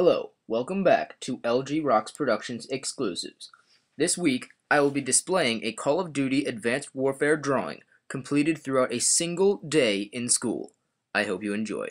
Hello, welcome back to LGRokz Productions exclusives. This week, I will be displaying a Call of Duty Advanced Warfare drawing completed throughout a single day in school. I hope you enjoy.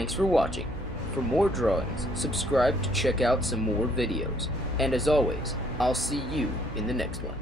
Thanks for watching. For more drawings, subscribe to check out some more videos. And as always, I'll see you in the next one.